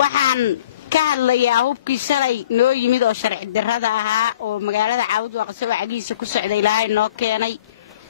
waxaan ka hadlayaa hubkii shalay noo yimid oo sharci darrada ahaa oo magaalada caawud waaqsoo cagihiisa ku socda ilaahay noo keenay.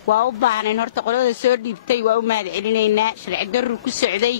Waa u baahnayn horta qolada soo dhiibtay waa u mahad celinaynaa sharci darru ku socday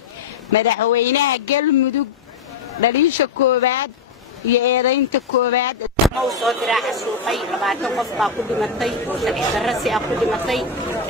madaxweynaha galmudug dhaliisha koowaad iyo eedaynta koowaad. Uu soo diraa xasuuqay? Labaatan qof baa ku dhimatay oo sharci darra si ah ku dhimatay.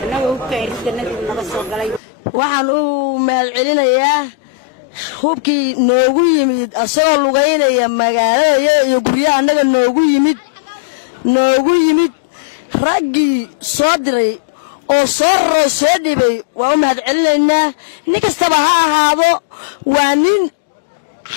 Annagoo hubka eridanadii naga soo galay. Waxaan u mahad hubkii noogu yimid asagoo lugaynaya magaalada iyo guryaha annaga noogu yimid noogu yimid. Raggii soo diray oo soo raroo soo dhibay waa u mahad celinaynaa. Nin kastaba ha ahaado waa nin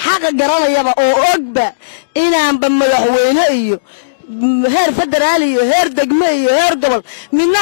xaqa garanayaba oo ogba inaanba madaxweyne iyo heer federaal iyo heer degme iyo heer gobol. Midna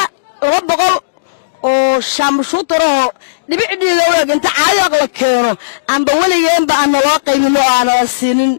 laba boqol oo shaamushuutarahoo dhibic dhiiga u eg inta caayaq la keeno. Amba weligeenba aan naloo qaybin oo aanala siinin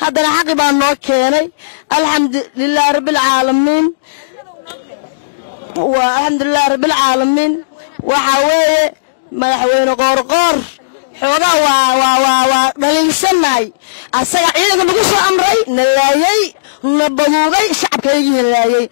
haddana xaqi baa noo keenay. Alxamdulilahi rabbialcaalamiin alxamdulilahi rabbialcaalamiin waxaa weeye madaxweyne qoorqoor xoogaa waa waa waa waa dhaliilsannahay asaga ciidanka nagu soo amray na laayey na baduuday shacabkaygii na laayey